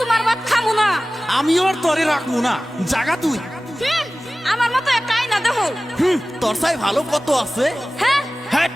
তোমার ভাত খামু না। আমি ওর তরে রাখব না। জাগা তুই। আমার মতো একাই না দেখো হুম তোর সাই ভালো কত আছে। হ্যাঁ? হ্যাট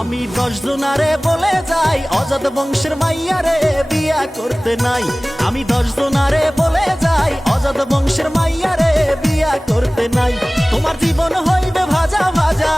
আমি দশ জনারে বলে যাই, অজাত বংশের মাইয়ারে বিয়া করতে নাই। আমি দশ জনারে বলে যাই, অজাত বংশের মাইয়ারে বিয়া করতে নাই। তোমার জীবন হইবে ভাজা ভাজা,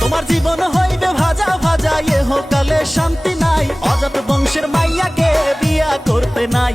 তোমার জীবন হইবে ভাজা ভাজা এ হোকালে শান্তি নাই। অজাত বংশের মাইয়াকে বিয়া করতে নাই।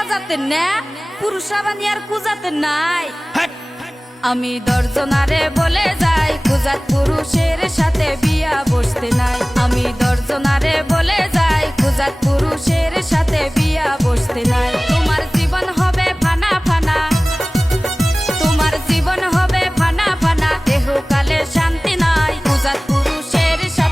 অজাতে না পুরুষরা বানি আর কুজাতে নাই। হ্যাট আমি দর্জনারে বলে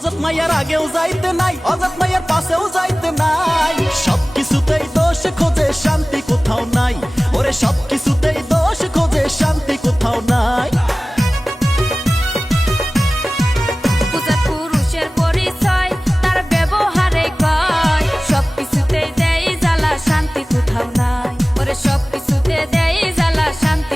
অজাত মাইয়ার আগেও যাইতে নাই অজত মাইয়ার পাশেও যাইতে নাই। সব কিছুতেই দোষ খোঁজে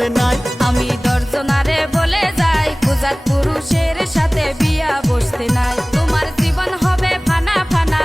বিয়া নাই। আমি দর্জনারে বলে যাই পূজাত পুরুষের সাথে বিয়া বসতে নাই। তোমার জীবন হবে ফানা ফানা।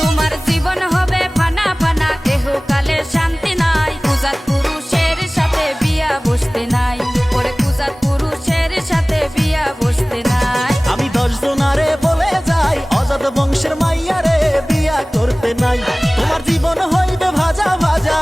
তোমার জীবন হবে ফানা ফানা দেহকালে শান্তি নাই। পূজাত পুরুষের সাথে বিয়া বসতে নাই। পরে পূজাত পুরুষের সাথে বিয়া বসতে নাই। আমি দশ জনারে বলে যাই অজাত বংশের মাইয়ারে বিয়া করতে নাই। তোমার জীবন হইবে ভাজা ভাজা।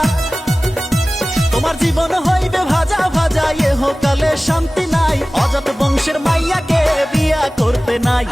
তোমার জীবন হইবে ভাজা ভাজা এ হোকালে শান্তি নাই। অজাত বংশের মাইয়াকে বিয়া করতে নাই।